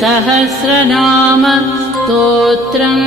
सहस्रनाम स्तोत्रम्।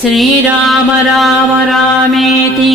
श्रीराम राम रामेति।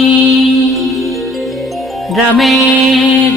रमे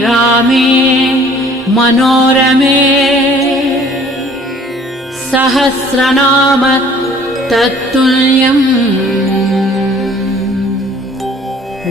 रामे मनोरमे। सहस्रनाम तत्तुल्यम्।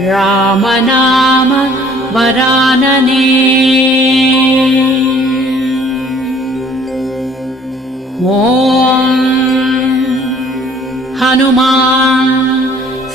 रामनाम वरानने ॐ हनुमान्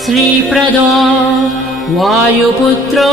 श्रीप्रदो वायुपुत्रो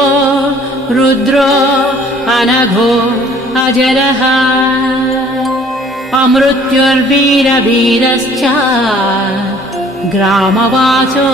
रुद्रो अनघो अजरः अमृत्युर्वीरवीरश्च ग्रामवासो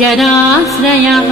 जनाश्रयः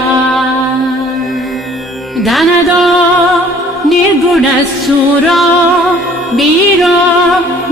धनदो निर्गुणः सूरो वीरो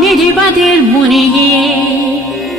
निधिपतिर्मुनिः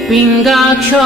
पिङ्गाक्षो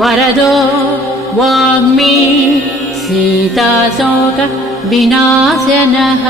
वरदो वाग्मी सीताशोक विनाशनः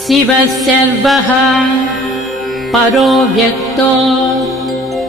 शिवः सर्वः परो व्यक्तो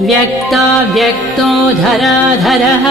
व्यक्ता व्यक्तो धराधरः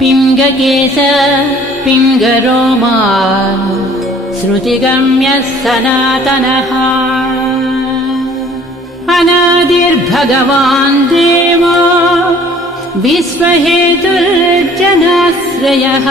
पिङ्गकेश पिङ्गरोमा श्रुतिगम्यः सनातनः अनादिर्भगवान् देवो विश्वहेतुर्जनाश्रयः।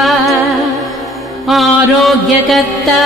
आरोग्यकर्ता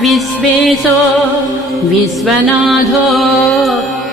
विश्वेशो विश्वनाथो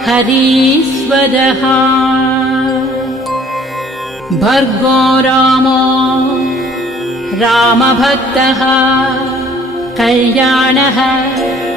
हरीश्वरः। भर्गो रामो रामभक्तः कल्याणः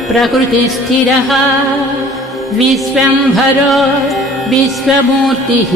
प्रकृतिस्थिरः विश्वम्भरो विश्वमूर्तिः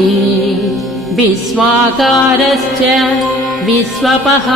विश्वाकारश्च विश्वपः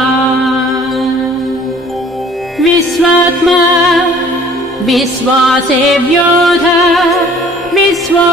विश्वात्मा विश्वासेव्योध विश्वो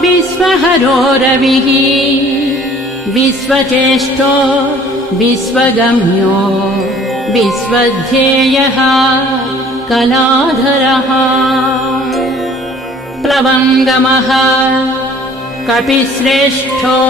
विश्वहरो रविः। विश्वचेष्टो विश्वगम्यो विश्वध्येयः कलाधरः। प्लवङ्गमः कपिश्रेष्ठो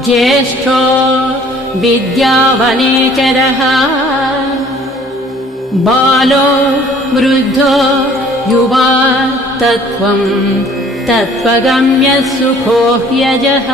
ज्येष्ठो विद्यावनेचरः। बालो वृद्धो युवा तत्त्वम् तत्त्वगम्यः सुखो ह्यजः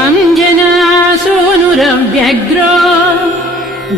अञ्जनासूनुरव्यग्रो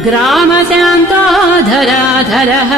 ग्रामशान्ताधराधरः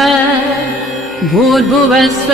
भूर्भुवस्व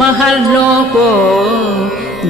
महर्लोको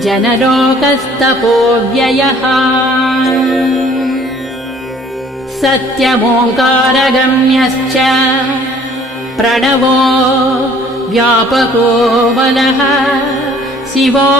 जनलोकस्तपोव्ययः सत्यमोङ्कारगम्यश्च प्रणवो व्यापको बलः शिवो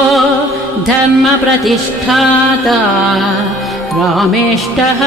धर्मप्रतिष्ठाता रामेष्टः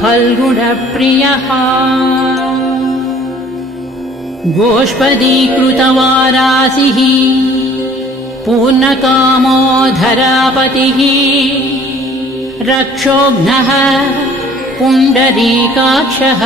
फल्गुणप्रियः। गोष्पदीकृतवारासिः पूर्णकामो धरापतिः रक्षोघ्नः पुण्डरीकाक्षः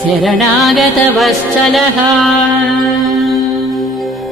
शरणागतवश्चलः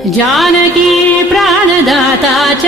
जानकी प्राणदाता च।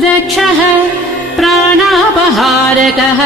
रक्षः प्राणापहारकः।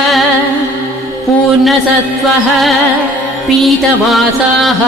पूर्णसत्त्वः पीतवासाः।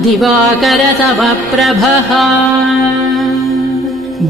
दिवाकरसमप्रभः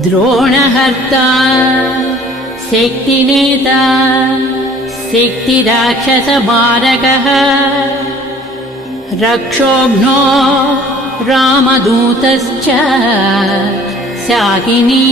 द्रोणहर्ता। शक्तिनेता। शक्तिराक्षसमारकः। रक्षोघ्नो रामदूतश्च शाकिनी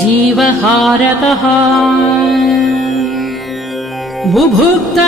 जीवहारकः बुभुक्तारहताराती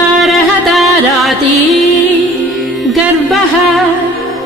गर्भः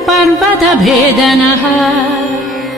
पर्वतभेदनः।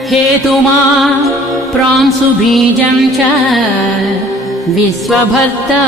हेतुमा प्रांसुबीजम् च विश्वभर्ता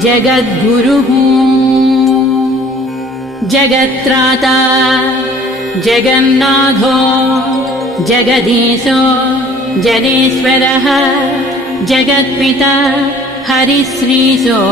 जगद्गुरुः। जगत्राता जगन्नाथो जगदीशो जनेश्वरः जगत्पिता हरिश्रीसो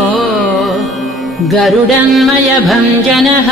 गरुडन्मयभञ्जनः।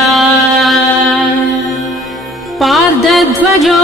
पार्दध्वजो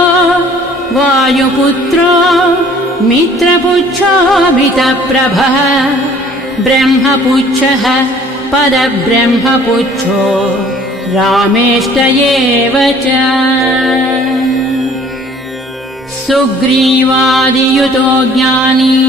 वायुपुत्रो मित्रपुच्छोभितप्रभः ब्रह्मपुच्छः पदब्रह्मपुच्छो रामेष्ट एव च। सुग्रीवादियुतो ज्ञानी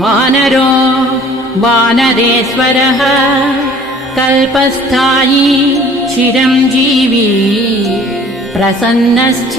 वानरो वानरेश्वरः कल्पस्थायी चिरञ्जीवी प्रसन्नश्च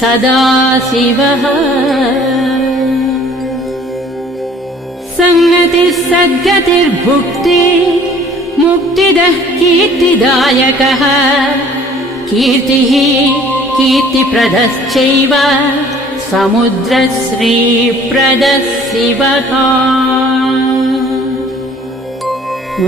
सदा शिवः सन्नतिः सद्गतिर्भुक्ति मुक्तिदः कीर्तिदायकः कीर्तिः कीर्तिप्रदश्चैव। समुद्रश्रीप्रदः शिवः।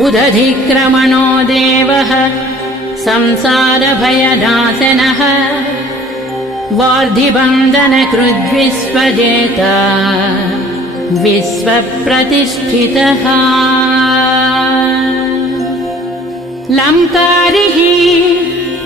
उदधिक्रमणो देवः। संसारभयनाशनः। वार्धिबन्दनकृद्विश्वजेत विश्वप्रतिष्ठितः लङ्कारिः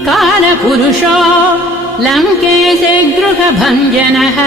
कालपुरुषो लङ्केशे गृहभञ्जनः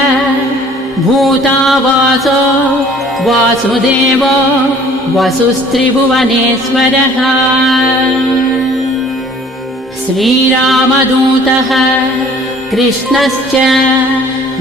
भूतावासो वासुदेवो वसुस्त्रिभुवनेश्वरः श्रीरामदूतः कृष्णश्च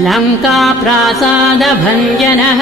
लङ्काप्रासादभञ्जनः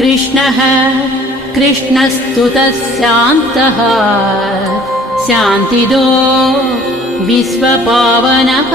कृष्णः कृष्णस्तुतः शान्तः शान्तिदो विश्वपावनः।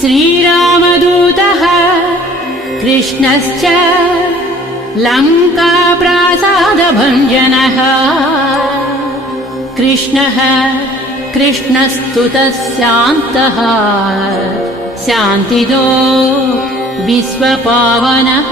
श्रीरामदूतः कृष्णश्च लङ्काप्रासादभञ्जनः। कृष्णः कृष्णस्तुतः शान्तः शान्तिदो विश्वपावनः।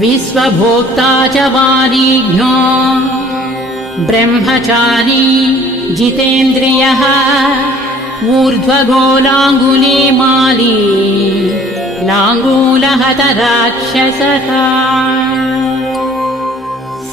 विश्वभोक्ता च वारिघ्नो ब्रह्मचारी जितेन्द्रियः। ऊर्ध्वगोलाङ्गुलीमाली लाङ्गूलहत राक्षसः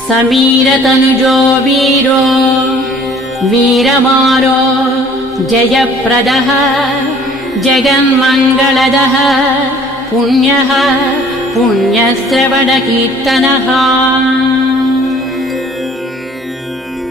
समीरतनुजो वीरो। वीरमारो जयप्रदः जगन्मङ्गलदः। पुण्यः पुण्यश्रवणकीर्तनः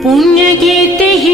पुण्यकीर्तिः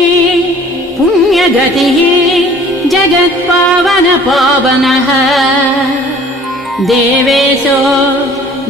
पुण्यगतिः जगत्पावनपावनः। देवेशो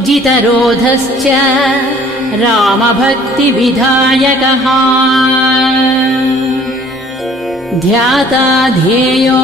जितरोधश्च रामभक्तिविधायकः। ध्याता ध्येयो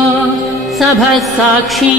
सभः साक्षी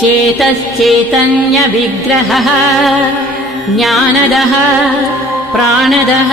चेतश्चैतन्यविग्रहः। ज्ञानदः प्राणदः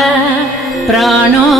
प्राणो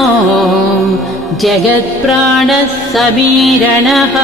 जगत्प्राणः सबीरणः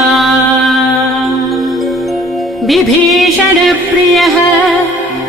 विभीषणप्रियः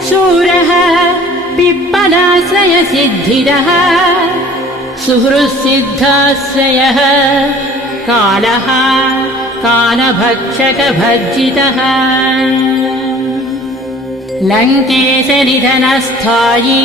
शूरः पिप्पलाश्रयसिद्धिरः सुहृसिद्धाश्रयः कालः कालभक्षकभर्जितः लङ्केशनिधनस्थायी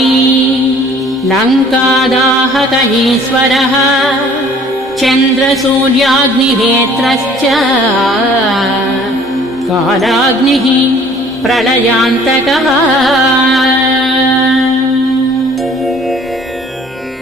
लङ्कादाहक ईश्वरः चन्द्रसूर्याग्निनेत्रश्च कालाग्निः प्रलयान्तकः।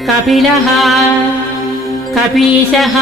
कपिलः कपीशः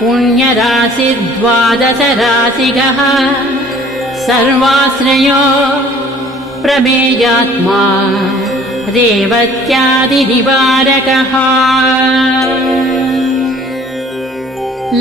पुण्यराशिद्वादशराशिगः। सर्वाश्रयो प्रमेयात्मा रेवत्यादिनिवारकः।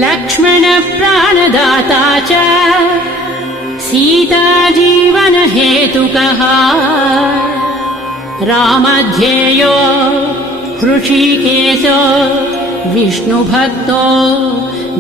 लक्ष्मणप्राणदाता च सीताजीवनहेतुकः। रामध्येयो हृषीकेशो विष्णुभक्तो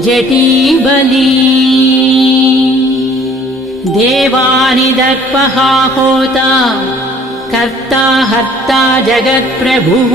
जटीबली देवानि दर्पः होता कर्ता हर्ता जगत्प्रभुः।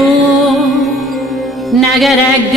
नगरग्रामपालश्च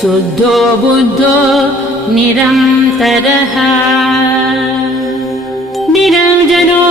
शुद्धो बुद्धो निरन्तरः। निरञ्जनो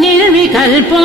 निर्विकल्पो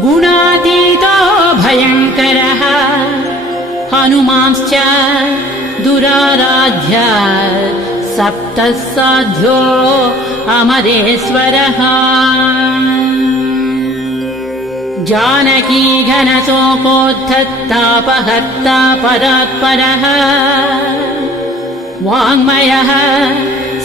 गुणातीतो भयङ्करः हनुमांश्च दुराराध्य सप्तः साध्यो अमरेश्वरः। जानकी घनसोपोद्धत्तापहर्ता परात्परः वाङ्मयः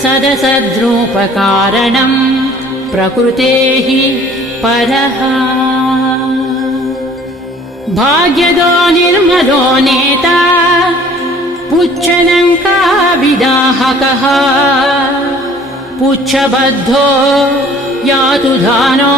सदसद्रूपकारणम् प्रकृतेः परः भाग्यदो निर्मलो नेता पुच्छलङ्काविदाहकः पुच्छबद्धो यातु धानो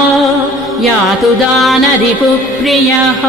यातु दानरिपुप्रियः।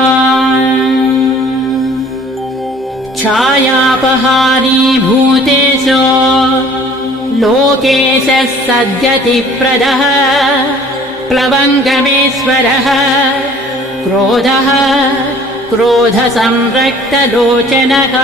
छायापहारी भूतेशो लोकेशः सद्यतिप्रदः प्लवङ्गमेश्वरः क्रोधः क्रोधसंरक्तलोचनः।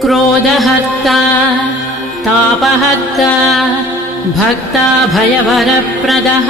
क्रोधहर्ता तापहर्ता भक्ता भयवरप्रदः।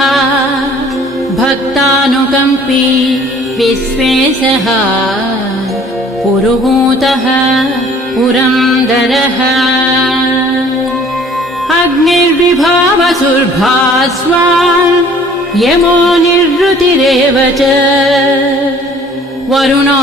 भक्तानुकम्पी विश्वेशः। पुरुहूतः पुरन्दरः। अग्निर्विभावसुर्भास्वा यमो निर्वृतिरेव च वरुणो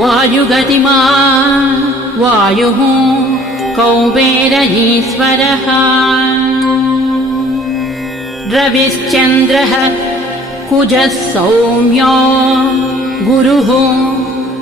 वायुगतिमा वायुः कौबेरयीश्वरः रविश्चन्द्रः कुजः सौम्यो गुरुः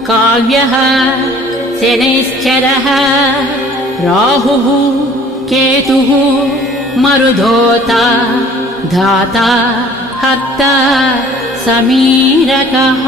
काव्यः शनैश्चरः। राहुः केतुः मरुधोता धाता हर्ता समीरकः।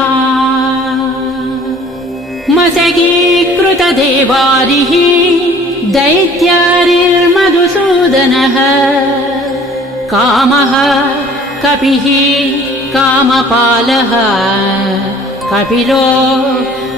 मसकीकृतदेवारिः दैत्यारिर्मधुसूदनः। कामः कपिः कामपालः। कपिलो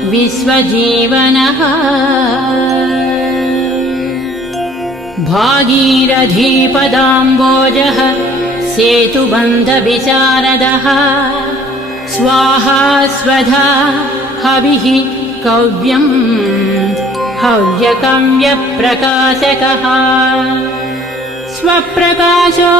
विश्वजीवनः। भागीरथीपदाम्बोजः सेतुबन्धविशारदः स्वाहा स्वधा हविः कव्यम्। हव्यकव्यप्रकाशकः। स्वप्रकाशो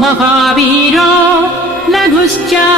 महावीरो लघुश्चामितविक्रमः।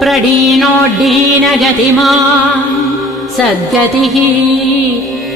प्रडीनोड्डीनगतिमा सद्गतिः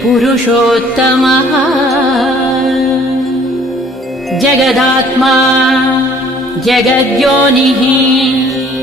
पुरुषोत्तमः जगदात्मा जगद्योनिः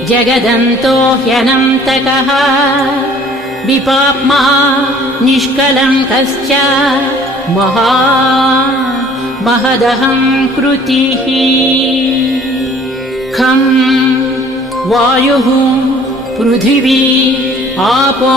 जगदन्तो ह्यनन्तकः विपाप्मा निष्कलङ्कश्च महा महदहम् कृतिः। खम् वायुः पृथिवी आपो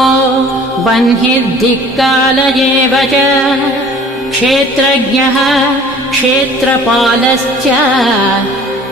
वह्निर्दिक्काल एव च क्षेत्रज्ञः क्षेत्रपालश्च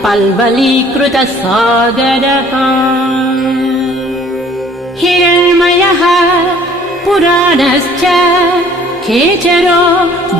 पल्वलीकृतसागरः हिरण्मयः पुराणश्च खेचरो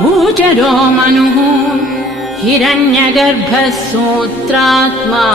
भूचरो मनुः। हिरण्यगर्भः सूत्रात्मा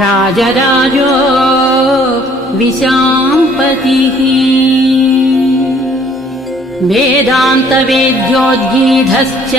राजराजो विशाम्पतिः वेदान्तवेद्योद्गीधश्च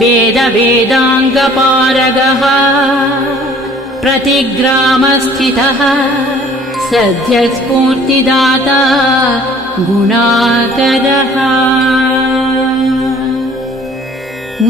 वेदवेदाङ्गपारगः प्रतिग्रामस्थितः सद्यस्फूर्तिदाता गुणाकरः।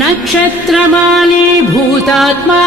नक्षत्रमाली भूतात्मा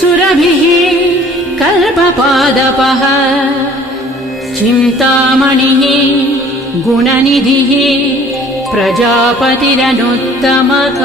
सुरभिः कल्पपादपः चिन्तामणिः गुणनिधिः प्रजापतिरनुत्तमः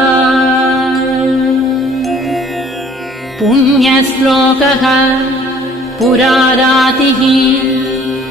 पुण्यश्लोकः पुरारातिः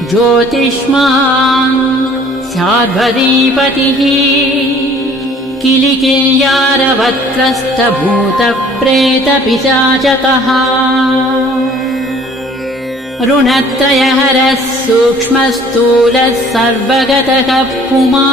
ज्योतिष्मान् सार्वरीपतिः किलिकिल्यारवत्रस्तभूतप्रेतपिशाचकः ऋणत्रयहरः सूक्ष्मस्थूलः सर्वगतः पुमा।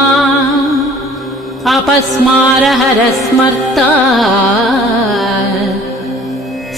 अपस्मारहरः स्मर्ता।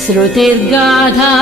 श्रुतिर्गाधा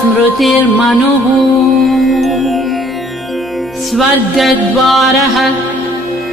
स्मृतिर्मनुः। स्वर्गद्वारः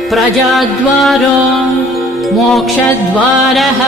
प्रजाद्वारो मोक्षद्वारः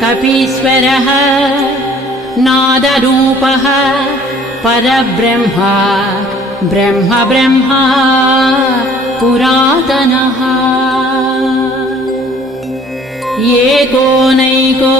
कपीश्वरः नादरूपः परब्रह्मा ब्रह्म ब्रह्मा पुरातनः। एकोनैको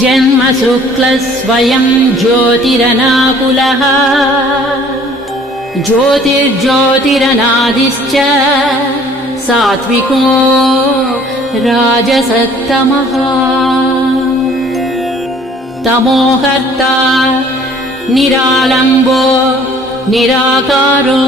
जन्मशुक्लस्वयं ज्योतिरनाकुलः ज्योतिर्ज्योतिरनादिश्च सात्विको राजसत्तमः। तमोहर्ता निरालम्बो निराकारो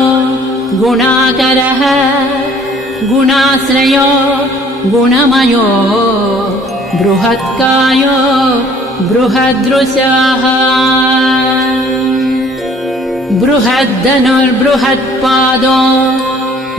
गुणाकरः गुणाश्रयो गुणमयो बृहत्कायो बृहदृशाः बृहद्दनुर्बृहत्पादो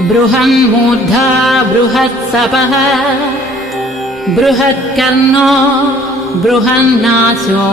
बृहन्मूर्धा बृहत्सपः बृहत्कर्णो बृहन्नासो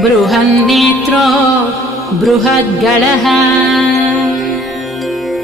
बृहन्नेत्रो बृहद्गणः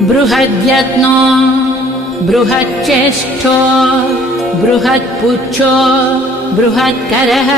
बृहद्यत्नो बृहच्चेष्ठो बृहत्पुच्छो बृहत्करः।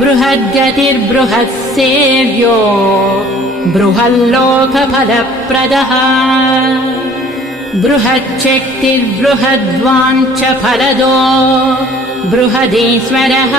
बृहद्गतिर्बृहत्सेव्यो बृहल्लोकफलप्रदः। बृहच्छक्तिर्बृहद्वाञ्च फलदो बृहदीश्वरः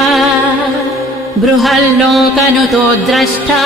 बृहल्लोकनुतो द्रष्टा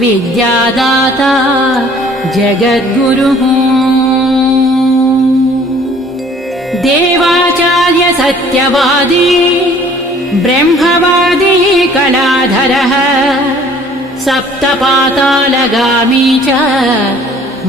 विद्यादाता जगद्गुरुः। देवाचार्य सत्यवादी ब्रह्मवादी कलाधरः सप्तपातालगामी च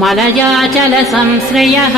मलयाचलसंश्रयः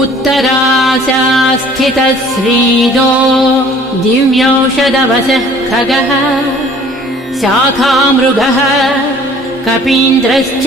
उत्तराशास्थितः श्रीदो दिव्यौषधवशः खगः शाखामृगः कपीन्द्रश्च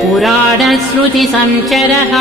पुराणश्रुतिसञ्चरः।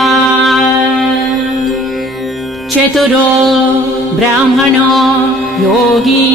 चतुरो ब्राह्मणो योगी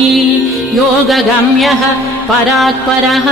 योगगम्यः परात्परः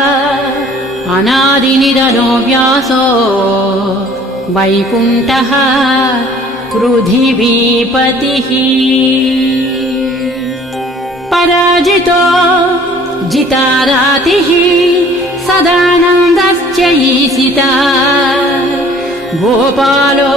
अनादिनिधनो व्यासो वैकुण्ठः पृथिवीपतिः। पराजितो जितारातिः सदानन्दश्च ईशिता। गोपालो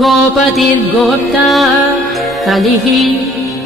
गोपतिर्गोप्ता कलिः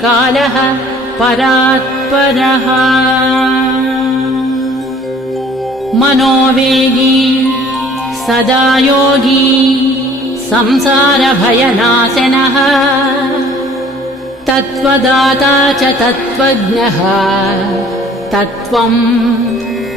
कालः परात्परः। मनोवेगी सदा योगी संसारभयनाशनः। तत्त्वदाता च तत्त्वज्ञः। तत्त्वम्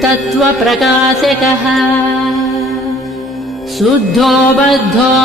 तत्त्वप्रकाशकः। शुद्धो बद्धो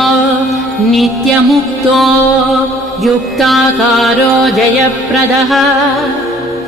नित्यमुक्तो युक्ताकारो जयप्रदः।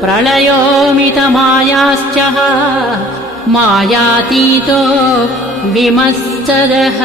प्रलयोमितमायाश्च। मायातीतो विमश्चरः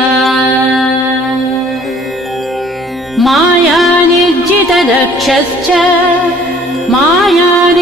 मायानिर्जितदक्षश्च मायानिर्मितविष्टपः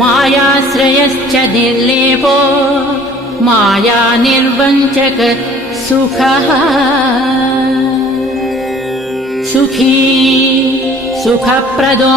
मायाश्रयश्च निर्लेपो मायानिर्वञ्चक सुखः। सुखी सुखप्रदो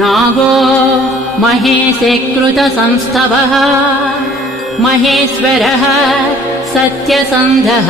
नागो महेशे कृतसंस्तवः महेश्वरः सत्यसन्धः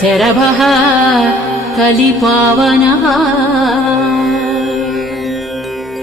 शरभः कलिपावनः।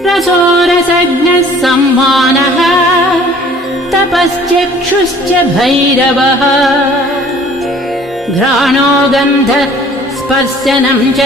रसोरसज्ञः सम्मानः तपश्चक्षुश्च भैरवः। घ्राणो गन्ध स्पर्शनम् च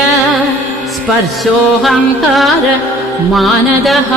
स्पर्शोऽहङ्कार मानदः।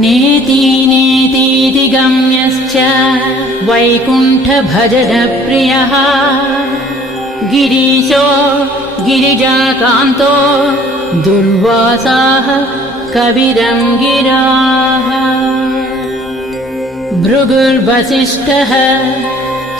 नेति वैकुण्ठभजनप्रियः। गिरीशो गिरिजाकान्तो दुर्वासाः कविरङ्गिराः। भृगुर्वसिष्ठः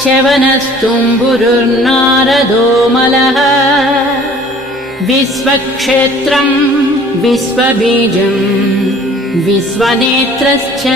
च्यवनस्तुम्बुरुर्नारदोमलः। विश्वक्षेत्रम् विश्वबीजम् विश्वनेत्रश्च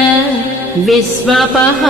विश्वपः।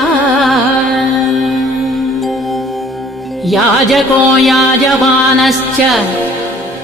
याजको याजमानश्च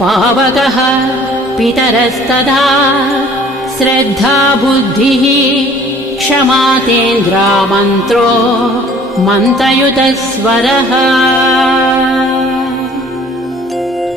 पावकः पितरस्तदा। श्रद्धा बुद्धिः क्षमातेन्द्रामन्त्रो मन्त्रयुतस्वरः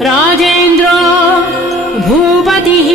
राजेन्द्रो भूपतिः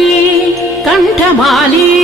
कण्ठमाली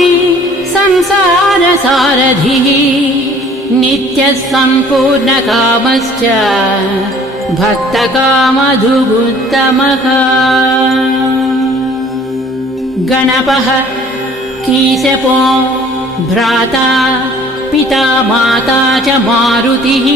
संसारसारथिः नित्यः सम्पूर्णकामश्च भक्तकामधुगुत्तमः गणपः कीशपो भ्राता पिता माता च मारुतिः।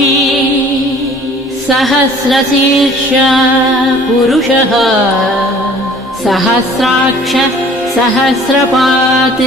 सहस्रशीर्ष पुरुषः। सहस्राक्ष सहस्रपात्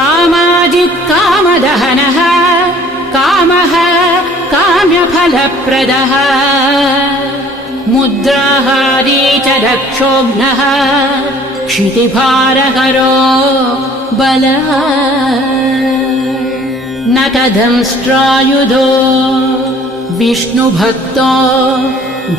कामाजित्कामदहनः कामः काम्यफलप्रदः। मुद्राहारी च रक्षोघ्नः क्षितिभारहरो बलः। न कथंष्ट्रायुधो विष्णुभक्तो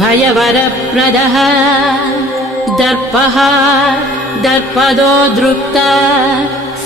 भयवरप्रदः। दर्पः दर्पदो दृप्ता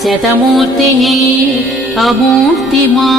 शतमूर्तिः अमूर्तिमा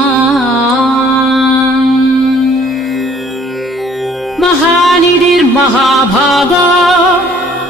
महानिधिर्महाभागो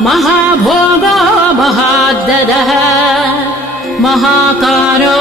महाभोगो महाददः महाकारो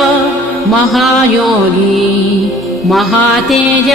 महायोगी महातेज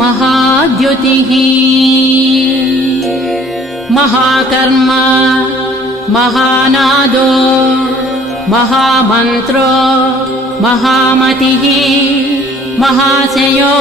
महाद्युतिः। महाकर्म महानादो महामन्त्रो महामतिः महाशयो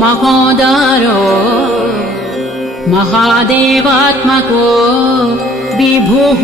महोदारो। महादेवात्मको विभुः।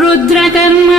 रुद्रकर्म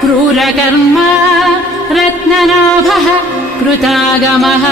क्रूरकर्म रत्ननाभः कृतागमः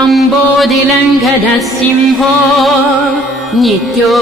अम्बोदिलङ्घनः सिंहो नित्यो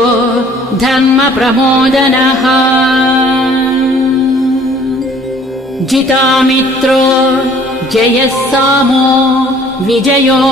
धर्मप्रमोदनः। जितामित्रो जयः सामो विजयो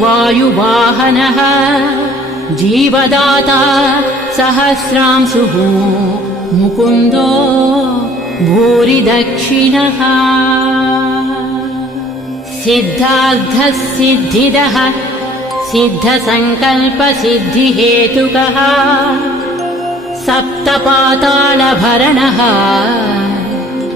वायुवाहनः। जीवदाता सहस्रांशुः मुकुन्दो भूरिदक्षिणः। सिद्धार्थः सिद्धिदः सिद्धसङ्कल्पसिद्धिहेतुकः। सप्तपातालभरणः।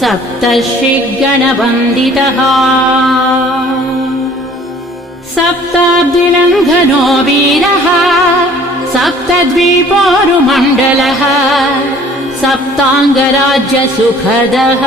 सप्तर्षिगणवन्दितः सप्ताब्दिलङ्घनो वीरः सप्तद्वीपोरुमण्डलः। सप्ताङ्गराज्यसुखदः।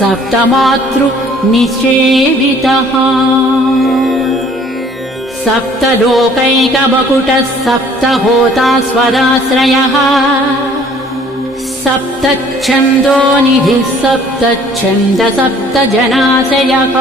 सप्तमातृनिषेवितः सप्तलोकैकबकुटः सप्तहोता स्वदाश्रयः सप्तच्छन्दो निधिः सप्तच्छन्द सप्त जनाशयः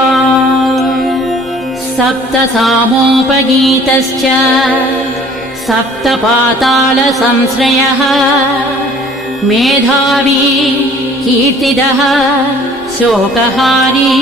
सप्त सामोपगीतश्च सप्तपातालसंश्रयः। मेधावी कीर्तिदः शोकहारी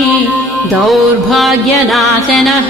दौर्भाग्यनाशनः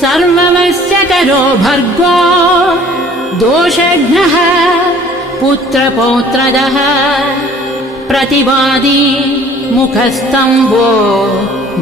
सर्वमस्य करो भर्गो दोषघ्नः पुत्रपौत्रदः प्रतिवादी मुखस्तम्भो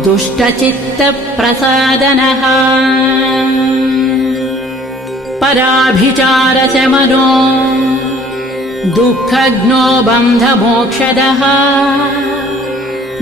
दुष्टचित्तप्रसादनः। पराभिचारशमनो दुःखघ्नो बन्धमोक्षदः।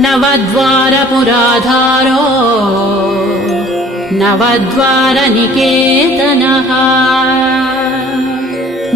नवद्वारपुराधारो नवद्वारनिकेतनः।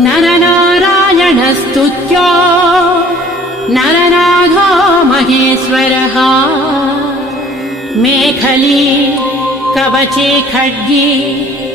नरनारायणस्तुत्यो नरनाथो महेश्वरः। मेखली कवचे खड्गी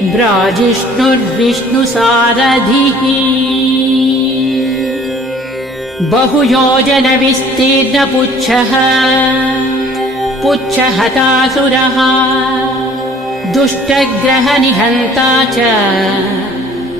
ब्राजिष्णुर्विष्णुसारथिः। बहुयोजनविस्तीर्णपुच्छः पुच्छहतासुरः दुष्टग्रहनिहन्ता च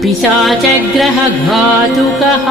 पिशाचग्रहघातुकः।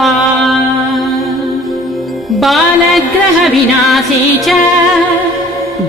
बालग्रहविनाशी च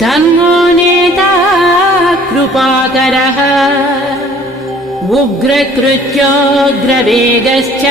धर्मो नेता कृपाकरः। उग्रकृत्योग्रवेगश्च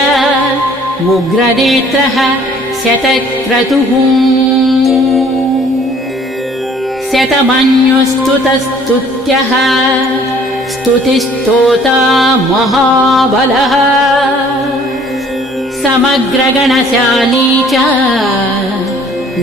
उग्रनेत्रः शतक्रतुः शतमन्युस्तुतस्तुत्यः स्तुतिस्तोता महाबलः समग्रगणशाली च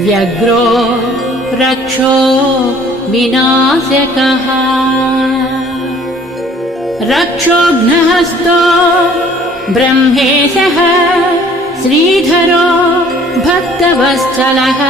व्यग्रो रक्षो विनाशकः। रक्षोघ्नहस्तो ब्रह्मेशः श्रीधरो भक्तवत्सलः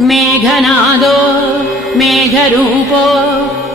मेघनादो मेघरूपो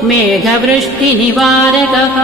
मेघवृष्टिनिवारकः।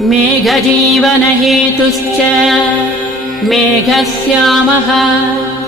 मेघजीवनहेतुश्च मेघश्यामः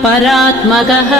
परात्मकः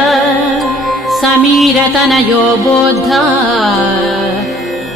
समीरतनयो बोद्धा।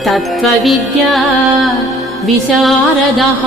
तत्त्वविद्या विशारदः।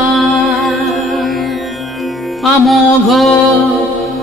अमोघो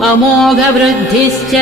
अमोघवृद्धिश्च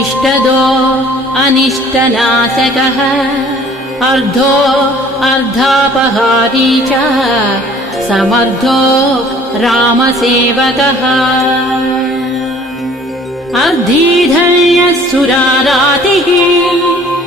इष्टदो अनिष्टनाशकः। अर्धो अर्धापहारी च समर्थो रामसेवकः। अर्धीधर्यसुरारातिः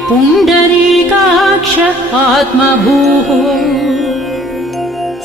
पुण्डरीकाक्ष आत्मभूः।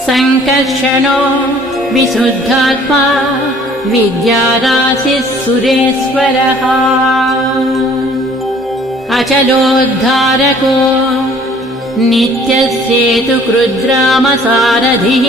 सङ्कर्षणो विशुद्धात्मा विद्याराशिः सुरेश्वरः। अचलोद्धारको नित्यस्येतु कृद्रामसारथिः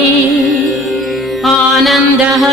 आनन्दः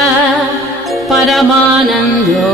परमानन्दो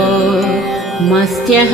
मस्त्यः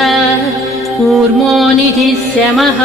कूर्मो निधिश्यमः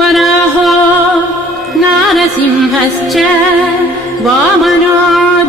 वराहो नारसिंहश्च वामनो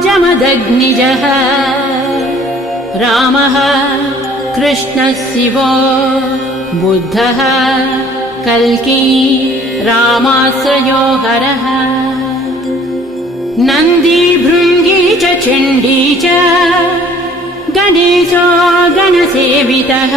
जमदग्निजः। रामः कृष्णः शिवो बुद्धः कल्की रामाश्रयो हरः नन्दी भृङ्गी च चण्डी च गणेशो गणसेवितः।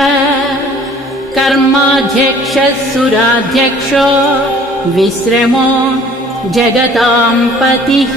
कर्माध्यक्षः सुराध्यक्षो विश्रमो जगताम् पतिः।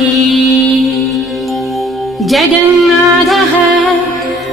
जगन्नाथः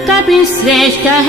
कपिश्रेष्ठः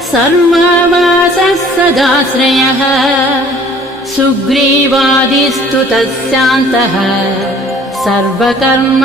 सर्वावासः सदाश्रयः। सुग्रीवादिस्तुतः शान्तः सर्वकर्मप्लवङ्गमः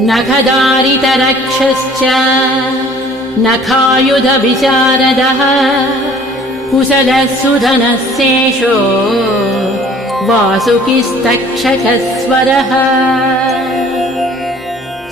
नखदारितरक्षश्च नखायुधविशारदः कुशलः सुधनः शेषो वासुकिस्तक्षकस्वरः।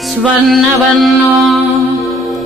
स्वर्णवर्णो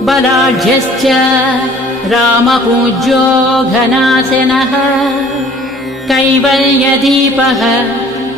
बलाढ्यश्च रामपूज्यो घनाशनः। कैवल्यदीपः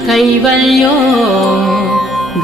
कैवल्यो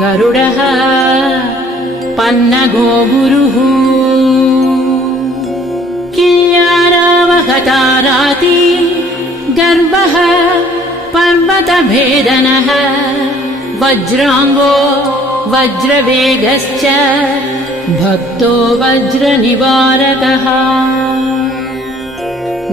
गरुडः। पन्नगो गुरुः कियारावहताराति गर्वः पर्वतभेदनः। वज्राङ्गो वज्रवेगश्च भक्तो वज्रनिवारकः।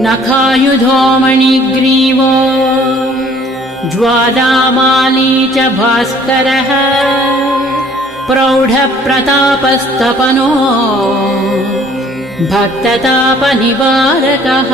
नखायुधो मणिग्रीवो ज्वालामाली च भास्करः। प्रौढप्रतापस्तपनो भक्ततापनिवारकः।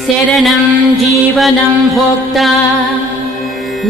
शरणम् जीवनम् भोक्ता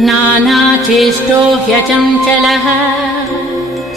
नानाचेष्टो ह्यचञ्चलः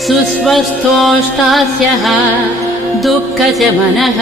सुस्वस्थोष्टास्यः दुःखशमनः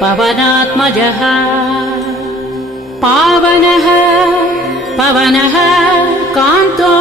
पवनात्मजः। पावनः पवनः कान्तो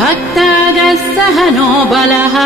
भक्तागः नो बलः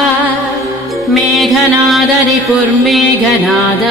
मेघनादरिपुर्मेघनाद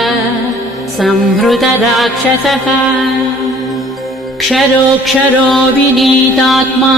संहृतराक्षसः क्षरोक्षरो विनीतात्मा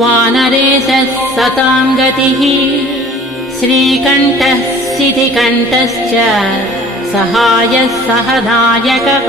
वानरेशः सताम् गतिः श्रीकण्ठः सितिकण्ठश्च सहायः सहनायकः।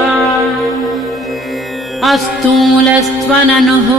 अस्तूलस्त्वननुः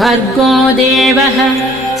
भर्गो देवः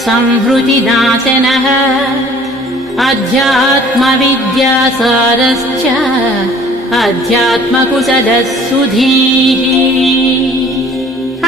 संहृतिनाशनः अध्यात्मविद्यासारश्च अध्यात्मकुशलः सुधीः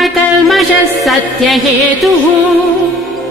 अकल्मषः सत्यहेतुः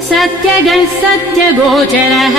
सत्यगः सत्यगोचरः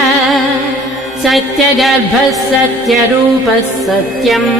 सत्यगर्भः सत्यरूपः सत्यम्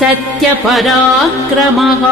सत्यपराक्रमः।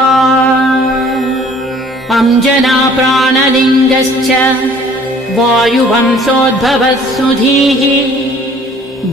अञ्जना प्राणलिङ्गश्च वायुवंशोद्भवः सुधीः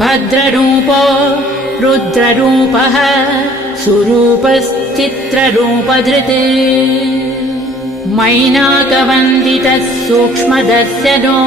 भद्ररूपो रुद्ररूपः सुरूपश्चित्ररूपधृत् मैनाकवन्दितः सूक्ष्मदस्य नो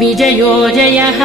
विजयोजयः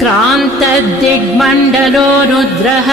क्रान्तदिग्मण्डलो रुद्रः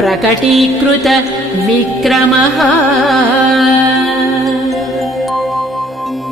प्रकटीकृत विक्रमः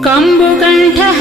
कम्बुकण्ठः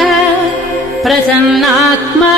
प्रसन्नात्मा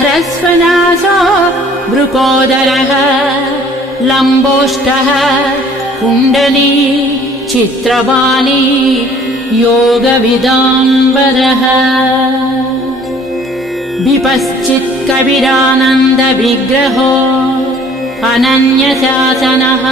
ह्रस्वनासो वृकोदरः लम्बोष्टः कुण्डली चित्रवाणी योगविदाम्बरः विपश्चित्कविरानन्दविग्रहो अनन्यशासनः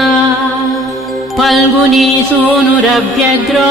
सूनुरव्यग्रो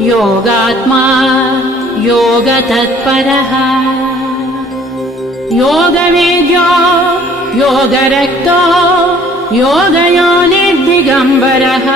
योगात्मा योगतत्परः। योगवेद्यो योगरक्तो योगयो निर्दिगम्बरः।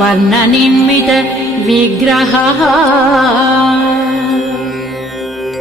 वर्णनिर्मित विग्रहः।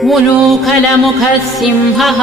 मुलूखलमुखः सिंहः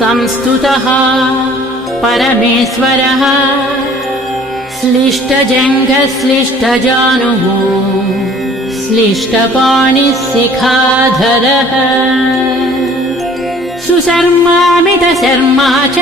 संस्तुतः परमेश्वरः श्लिष्टजङ्घश्लिष्टजानुः। श्लिष्टपाणिः शिखाधरः सुशर्मामितशर्मा च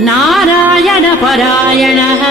नारायणपरायणः।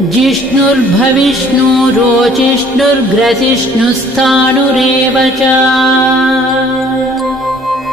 जिष्णुर्भविष्णुरोचिष्णुर्ग्रसिष्णुस्थाणुरेव च।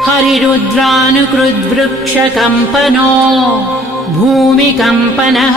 हरिरुद्रानुकृद्वृक्षकम्पनो भूमिकम्पनः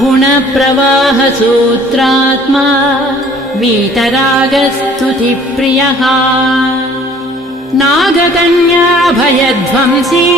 गुणप्रवाहसूत्रात्मा वीतरागस्तुतिप्रियः। नागकन्याभयध्वंसी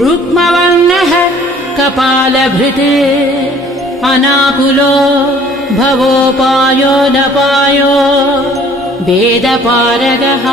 रुक्मवर्णः कपालभृत् अनाकुलो भवोपायो नपायो वेदपारगः।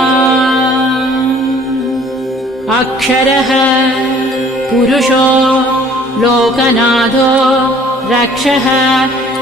अक्षरः पुरुषो लोकनाथो रक्षः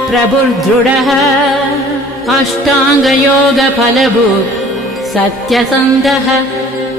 प्रभुर्दृढः अष्टाङ्गयोगफलभु सत्यसन्धः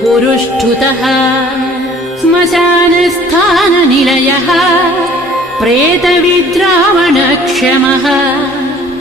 पुरुष्ठुतः श्मशानस्थाननिलयः प्रेतविद्रावणक्षमः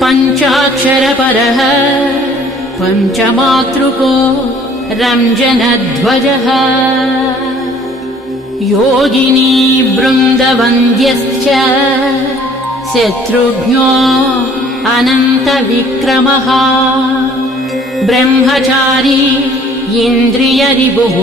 पञ्चाक्षरपरः पञ्चमातृको रञ्जनध्वजः योगिनी बृन्दवन्द्यश्च शत्रुघ्नो अनन्तविक्रमः। ब्रह्मचारी इन्द्रियरिभुः।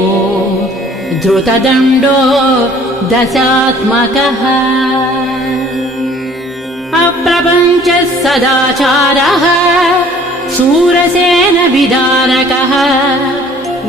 धृतदण्डो दशात्मकः। अप्रपञ्चः सदाचारः। सूरसेनविदारकः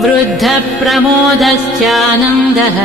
वृद्धप्रमोदश्चानन्दः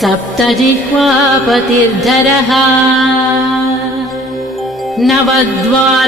सप्तजिह्वापतिर्धरः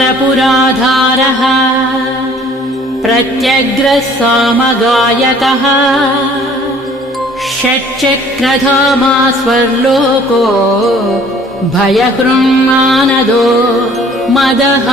नवद्वारपुराधारः प्रत्यग्रः सामगायकः षट्चक्रधामा स्वर्लोको भयहृन्मानदो मदः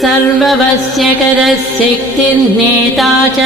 सर्ववस्यकरशक्तिर्नेता च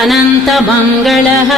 अनन्तमङ्गलः।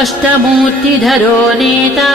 अष्टमूर्तिधरो नेता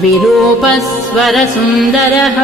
विरूपस्वरसुन्दरः।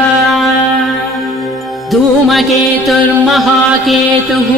धूमकेतुर्महाकेतुः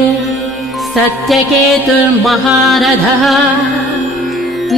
सत्यकेतुर्महारथः।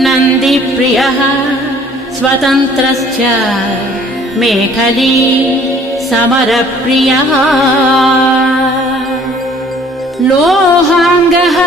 नन्दिप्रियः स्वतन्त्रश्च मेखली समरप्रियः। लोहाङ्गः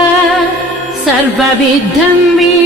सर्वविद्धन्वी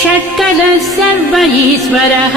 षट्कलः सर्व ईश्वरः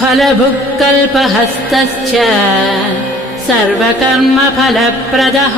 फलभुक्कल्पहस्तश्च सर्वकर्मफलप्रदः।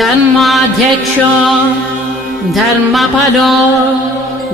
धर्माध्यक्षो धर्मफलो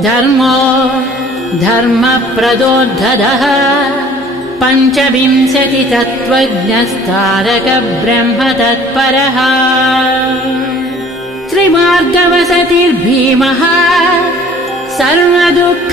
धर्मो धर्मप्रदोद्धः पञ्चविंशति तत्त्वज्ञस्तारक ब्रह्म तत्परः त्रिमार्गवसतिर्भीमः। सर्वदुःखनिबर्हणः।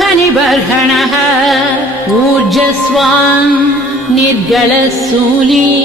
ऊर्जस्वान् निर्गलसूली।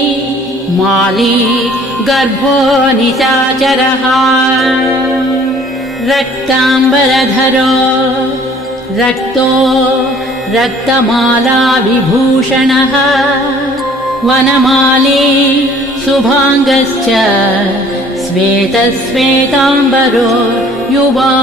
माली गर्भो निशाचरः रक्ताम्बरधरो रक्तो रक्तमाला विभूषणः वनमाली शुभाङ्गश्च श्वेतश्वेताम्बरो युवा।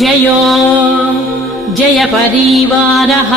जयो जयपरिवारः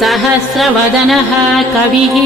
सहस्रवदनः कविः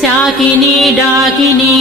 शाकिनी डाकिनी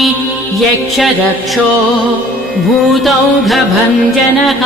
यक्षदक्षो भूतौघभञ्जनः।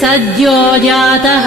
सद्यो जातः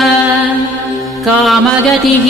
कामगतिः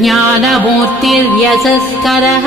ज्ञानमूर्तिर्यशस्करः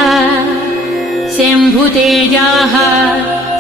शम्भुतेजाः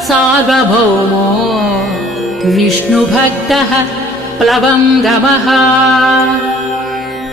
सार्वभौमो विष्णुभक्तः प्लवङ्गमः।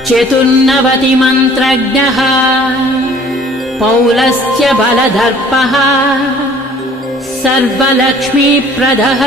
चतुर्नवतिमन्त्रज्ञः पौलस्य बलदर्पः सर्वलक्ष्मीप्रदः।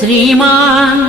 श्रीमान्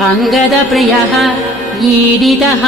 अङ्गदप्रियः ईडितः।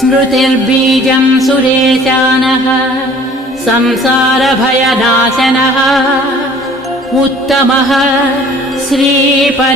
स्मृतिर्बीजम् सुरेशानः संसारभयनाशनः। उत्तमः श्रीपरिवारः।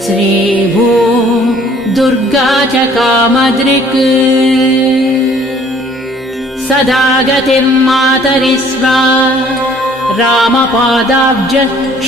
श्रीभू दुर्गा च कामदृक् सदा गतिर्मातरिस्वा रामपादाब्ज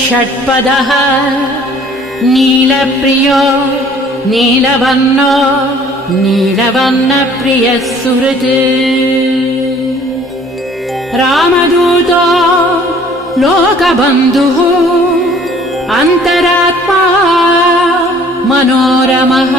षट्पदः। नीलप्रियो नीलवर्णो नीलवर्णप्रियः सुहृत्। रामदूतो लोकबन्धुः। अन्तरात्मा मनोरमः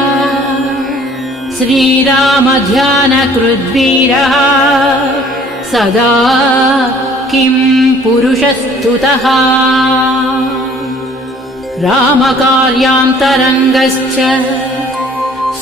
श्रीरामध्यानकृद्वीरः सदा किम् पुरुषस्तुतः। रामकार्यान्तरङ्गश्च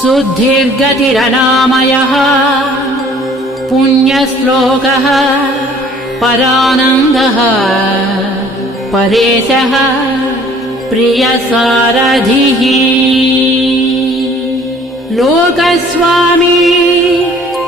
शुद्धिर्गतिरनामयः पुण्यश्लोकः परानन्दः परेशः प्रियसारथिः लोकस्वामी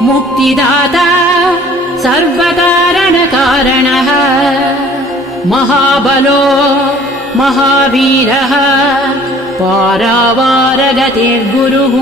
मुक्तिदाता सर्वकारणकारणः महाबलो महावीरः पारावारगतिर्गुरुः।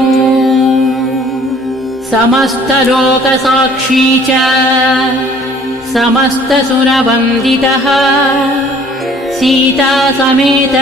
समस्तलोकसाक्षी च समस्तसुरवन्दितः। सीतासमेत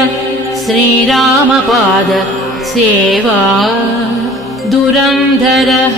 श्रीरामपाद सेवा दुरन्धरः।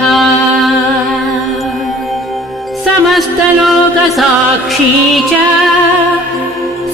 समस्तलोकसाक्षी च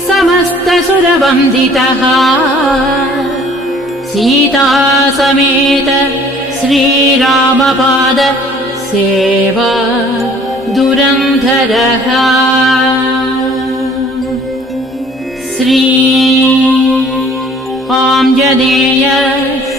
समस्तसुरवन्दितः। सीतासमेत श्रीरामपाद सेवा दुरन्धरः। श्री आञ्जनेय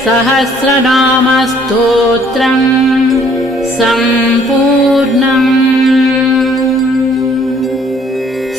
सहस्रनामस्तोत्रम् सम्पूर्णम्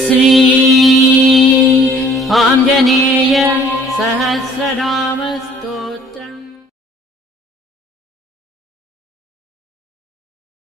श्री आञ्जनेय सहस्रनाम